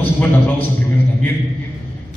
Damos un fuerte aplauso primero también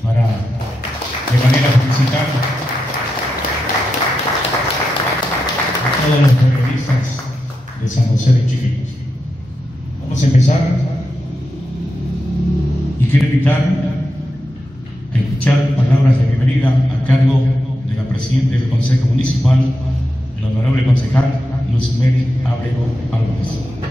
para de manera felicitar a todos los periodistas de San José de Chiquitos. Vamos a empezar y quiero invitar a escuchar palabras de bienvenida a cargo de la Presidenta del Consejo Municipal, el honorable concejal Luzmeri Abrego Álvarez.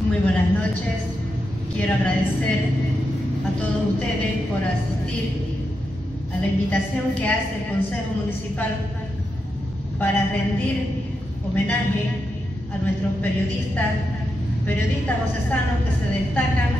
Muy buenas noches. Quiero agradecer a todos ustedes por asistir a la invitación que hace el Consejo Municipal para rendir homenaje a nuestros periodistas, periodistas josesanos que se destacan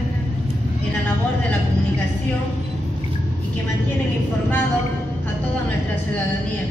en la labor de la comunicación y que mantienen informados a toda nuestra ciudadanía.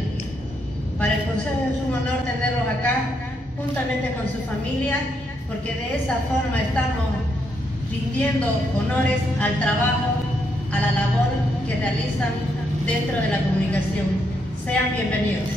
Para el Consejo es un honor tenerlos acá, juntamente con su familia, porque de esa forma estamos rindiendo honores al trabajo, a la labor que realizan dentro de la comunicación. Sean bienvenidos.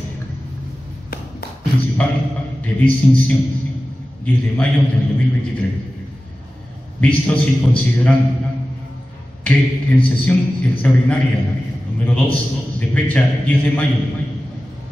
Municipal de distinción, 10 de mayo del 2023. Vistos y considerando que en sesión extraordinaria número 2 de fecha 10 de mayo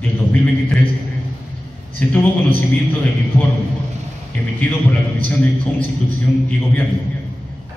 del 2023 se tuvo conocimiento del informe emitido por la Comisión de Constitución y Gobierno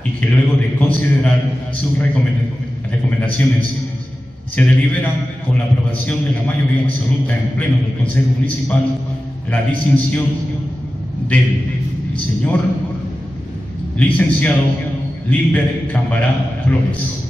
y que luego de considerar sus recomendaciones se delibera con la aprobación de la mayoría absoluta en pleno del Consejo Municipal la distinción del señor licenciado Limber Cambará Flores.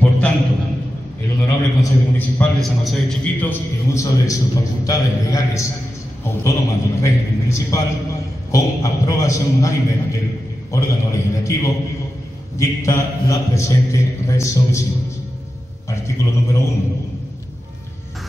Por tanto, el Honorable Consejo Municipal de San José de Chiquitos, en uso de sus facultades legales autónomas del régimen municipal, con aprobación unánime del órgano legislativo, dicta la presente resolución. Artículo número 1.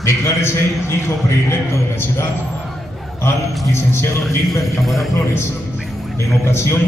Declárese hijo predilecto de la ciudad al licenciado Limber Camara Flores, en ocasión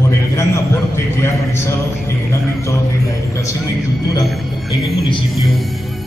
por el gran aporte que ha realizado en el ámbito de la educación y cultura en el municipio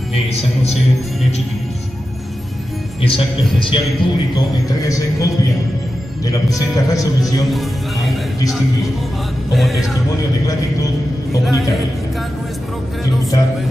de San José de Chiquitos. Es acto especial y público, entréguese copia de la presente resolución distinguir como testimonio de gratitud comunitaria. Diputado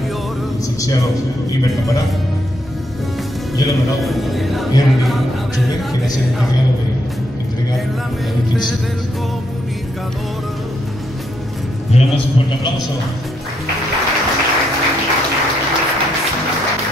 licenciado Liber Camará y el honorable Henry Chuber, que va a ser encargado de entregar la noticia. Le damos un fuerte aplauso.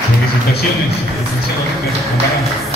Felicitaciones, licenciado Liber Camará.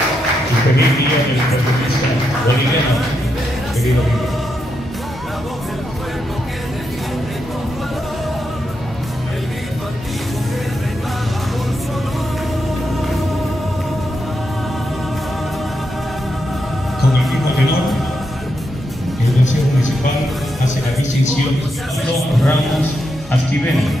Ramos Astivena.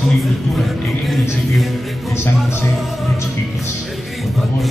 Educación y cultura en el municipio de San José de Chiquitos. Por favor,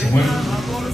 Samuel.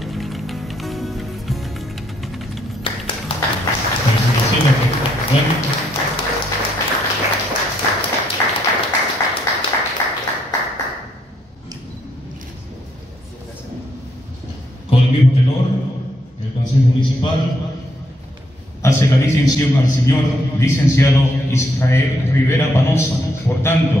Señor licenciado Israel Rivera Panosa. Por tanto,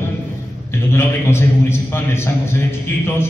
el Honorable Consejo Municipal de San José de Chiquitos,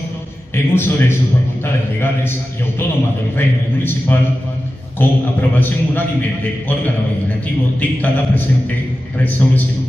en uso de sus facultades legales y autónomas del régimen municipal, con aprobación unánime del órgano legislativo, dicta la presente resolución.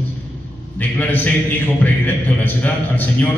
Declárese hijo predilecto de la ciudad al señor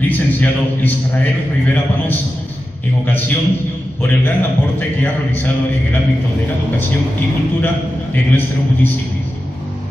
licenciado Israel Rivera Panosa, en ocasión por el gran aporte que ha realizado en el ámbito de la educación y cultura en nuestro municipio.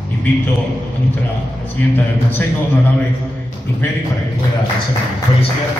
Invito a nuestra presidenta del Consejo, honorable Luz para que pueda hacer felicidades.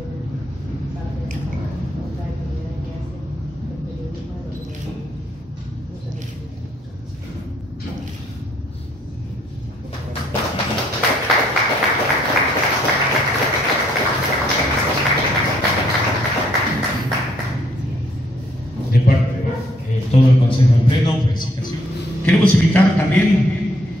Queremos invitar también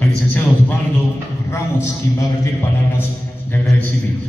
al licenciado, Osvaldo Ramos, quien va a decir palabras de agradecimiento.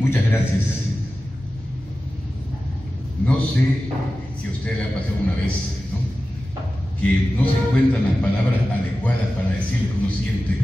Muchas gracias. No sé si a usted le ha pasado una vez, ¿no? Que no se encuentran las palabras adecuadas para decir lo que uno siente.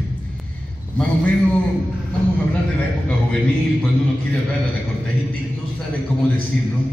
Más o menos, vamos a hablar de la época juvenil, cuando uno quiere hablar de la cortajita y no sabe cómo decirlo.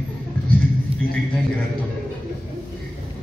Es tan grato.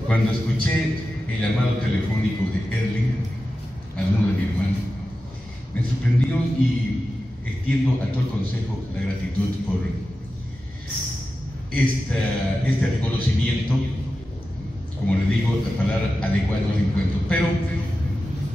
Cuando escuché el llamado telefónico de Erling, alumno de mi hermano, me sorprendió y extiendo a todo el consejo la gratitud por este reconocimiento. Como le digo, la palabra adecuada no la encuentro. Pero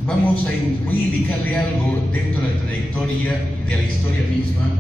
vamos a, a indicarle algo dentro de la trayectoria de la historia misma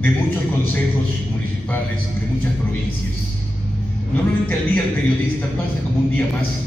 de muchos consejos municipales de muchas provincias. Normalmente el día del periodista pasa como un día más.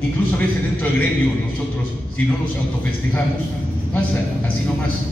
Incluso a veces dentro del gremio nosotros, si no nos autofestejamos, pasa así nomás.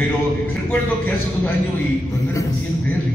Pero recuerdo que hace dos años y cuando era presidente de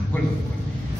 recuerdo,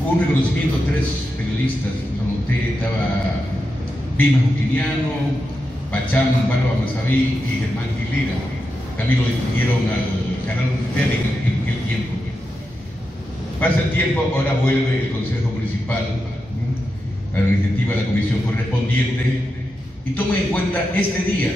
hubo un reconocimiento de tres periodistas, usted estaba Pima Justiniano, Pacham Barba Mazaví y Germán Gilira. También lo distinguieron al canal Tele en aquel tiempo. Pasa el tiempo, ahora vuelve el Consejo Municipal a la iniciativa de la comisión correspondiente y toma en cuenta este día,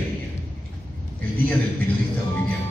el Día del Periodista Boliviano.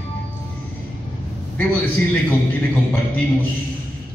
Debo decirle con quienes compartimos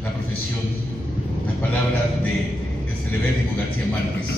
la profesión las palabras de el celebre García Márquez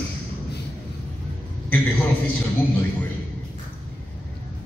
el mejor oficio del mundo, dijo él.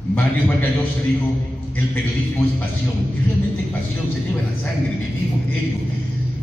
Mario Vargallosa dijo, el periodismo es pasión, y realmente es pasión, se lleva la sangre, vivimos ello.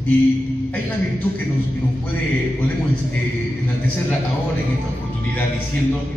Y hay una virtud que nos, puede, podemos este, enaltecerla ahora en esta oportunidad diciendo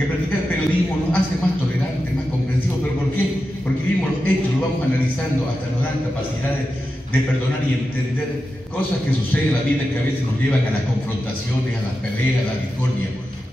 que practicar periodismo nos hace más tolerantes, más comprensivos. ¿Pero por qué? Porque vivimos los hechos, lo vamos analizando, hasta nos dan capacidades de perdonar y entender cosas que suceden en la vida que a veces nos llevan a las confrontaciones, a las peleas, a la discordia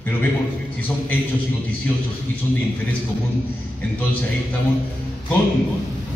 pero vemos si son hechos noticiosos y son de interés común, entonces ahí estamos con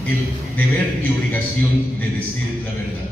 el deber y obligación de decir la verdad.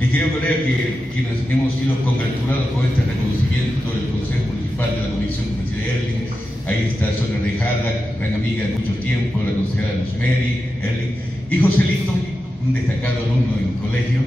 Y quiero creer que quienes hemos sido congratulados con este reconocimiento del Consejo Municipal de la Comisión de Erling, ahí está Sonia Rejada, gran amiga de mucho tiempo, la consejera Luz Mary, Erling, y Joselito, un destacado alumno en colegio,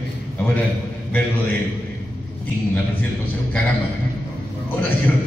ahora verlo de, en la presidencia del Consejo, caramba, oración.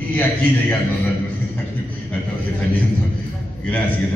Y aquí llegando a todos saliendo. Gracias.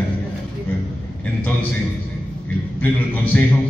Entonces, el Pleno del Consejo,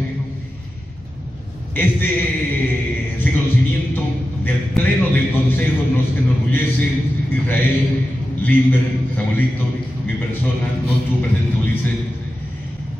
este reconocimiento del Pleno del Consejo nos enorgullece Israel, Limber, Samuelito, mi persona, no estuvo presente Ulises.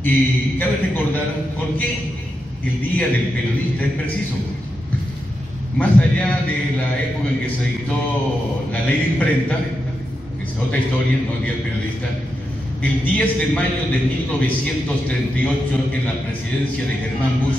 Y cabe recordar por qué el Día del Periodista es preciso más allá de la época en que se dictó la ley de imprenta, que es otra historia, no el día del periodista, el 10 de mayo de 1938, en la presidencia de Germán Bush,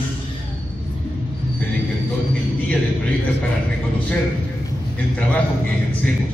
se decretó el Día del Periodista para reconocer el trabajo que ejercemos.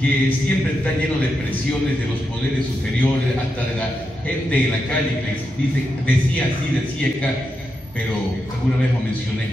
que siempre está lleno de presiones de los poderes superiores, hasta de la gente en la calle que decía así, decía acá, pero alguna vez lo mencioné,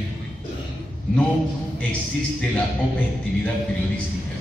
no existe la objetividad periodística,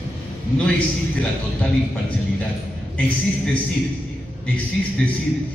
no existe la total imparcialidad, existe sí, existe sí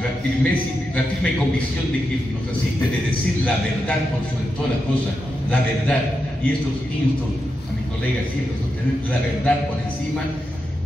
la firme, la firme convicción de que nos asiste de decir la verdad por sobre todas las cosas, la verdad, y estos insto a mi colega siempre sostener la verdad por encima,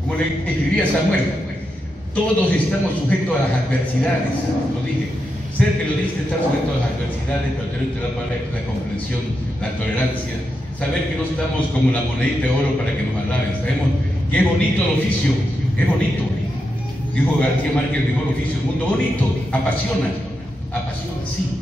como le escribía Samuel, todos estamos sujetos a las adversidades, lo dije. Ser periodista está sujeto a las adversidades, pero tener la, la comprensión, la tolerancia, saber que no estamos como la monedita de oro para que nos alaben, sabemos que es bonito el oficio, es bonito. Dijo García Márquez, el mejor oficio del mundo, bonito, apasiona, apasiona, sí,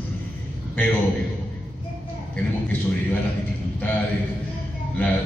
pero tenemos que sobrellevar las dificultades,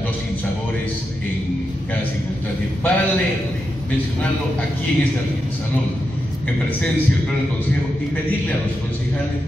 los sinsabores en cada circunstancia. Vale mencionarlo aquí en este salón, en presencia del del Consejo, y pedirle a los concejales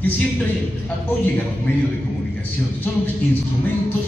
que siempre apoyen a los medios de comunicación. Son los instrumentos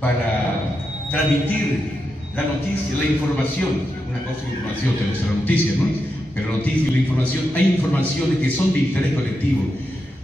para transmitir la noticia, la información. Una cosa es información, otra es la noticia, ¿no? Pero la noticia y la información, hay informaciones que son de interés colectivo.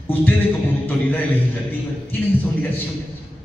Ustedes como autoridades legislativas tienen esa obligación.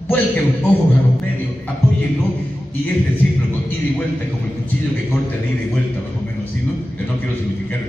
Vuelquen los ojos a los medios, apóyenlo y es recíproco, ida y vuelta como el cuchillo que corta de ida y vuelta, ¿no? Yo no quiero significar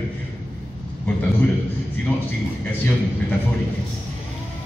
cortadura, sino significación metafórica.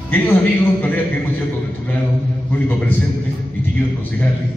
Queridos amigos, colegas que hemos sido congratulados, público presente, distinguidos concejales,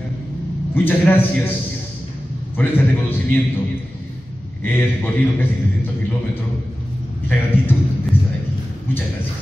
muchas gracias por este reconocimiento. He recorrido casi 300 kilómetros y la gratitud de estar aquí. Muchas gracias.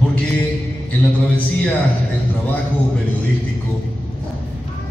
Porque en la travesía del trabajo periodístico,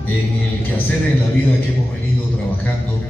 en el quehacer en la vida que hemos venido trabajando,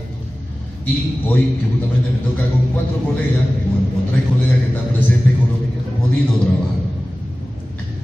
y hoy que justamente me toca con cuatro colegas, con tres colegas que están presentes con los que hemos podido trabajar.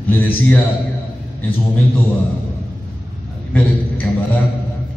Le decía en su momento a, a Camará,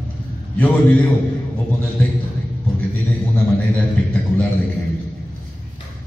yo hago el video, voy a poner texto, porque tiene una manera espectacular de escribir.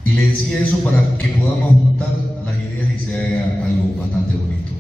Y le decía eso para que podamos juntar las ideas y se haga algo bastante bonito.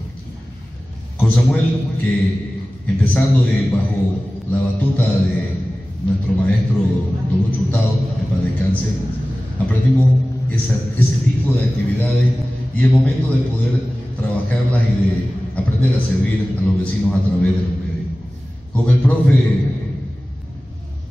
Con Samuel, que empezando de bajo la batuta de nuestro maestro Don Lucho Hurtado, que para descanse, aprendimos ese tipo de actividades y el momento de poder trabajarlas y de aprender a servir a los vecinos a través de los medios. Con el profe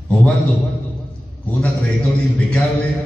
Osvaldo, con una trayectoria impecable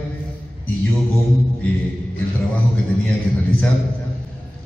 y yo con eh, el trabajo que tenía que realizar.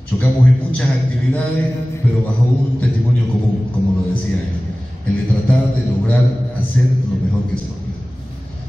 Chocamos en muchas actividades, pero bajo un testimonio común, como lo decía él, el de tratar de lograr hacer lo mejor que se puede.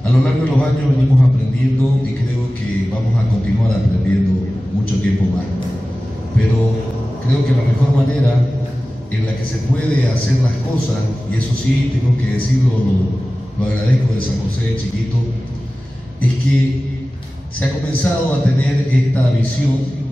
A lo largo de los años venimos aprendiendo y creo que vamos a continuar aprendiendo mucho tiempo más. Pero creo que la mejor manera en la que se puede hacer las cosas, y eso sí tengo que decirlo, lo, lo agradezco de San José de Chiquito, es que se ha comenzado a tener esta visión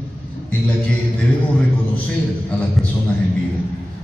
en la que debemos reconocer a las personas en vida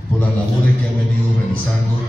por las labores que han venido realizando,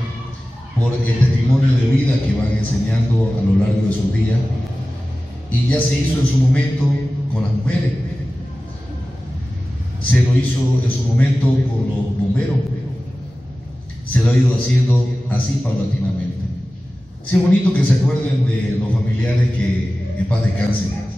por el testimonio de vida que van enseñando a lo largo de sus días. Y ya se hizo en su momento con las mujeres, se lo hizo en su momento con los bomberos, se lo ha ido haciendo así paulatinamente. Sí, es bonito que se acuerden de los familiares que en paz descansen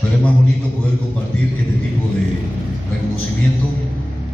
pero es más bonito poder compartir este tipo de reconocimiento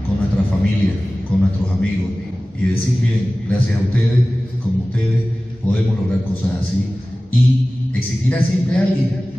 con nuestra familia, con nuestros amigos y decir bien, gracias a ustedes, como ustedes, podemos lograr cosas así. Y existirá siempre alguien,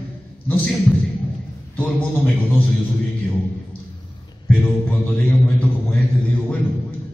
no siempre. Todo el mundo me conoce, yo soy bien quejón. Pero cuando llega un momento como este, digo, bueno,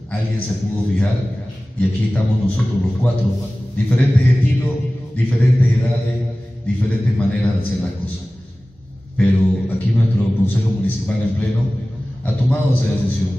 alguien se pudo fijar y aquí estamos nosotros los cuatro, diferentes estilos, diferentes edades, diferentes maneras de hacer las cosas pero aquí nuestro Consejo Municipal en pleno ha tomado esa decisión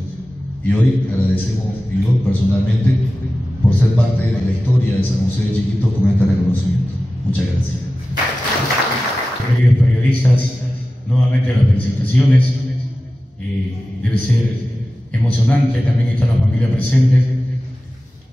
y hoy agradecemos yo personalmente por ser parte de la historia de San José de Chiquito con este reconocimiento. Muchas gracias. Queridos periodistas, nuevamente las felicitaciones. Eh, debe ser emocionante también estar la familia presente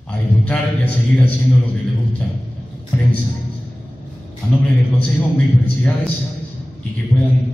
a disfrutar y a seguir haciendo lo que le gusta, prensa. A nombre del Consejo, mil felicidades y que puedan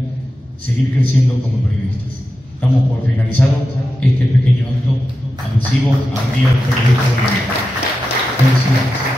seguir creciendo como periodistas. Estamos por finalizado este pequeño acto alusivo al Día del Periodista Felicidades.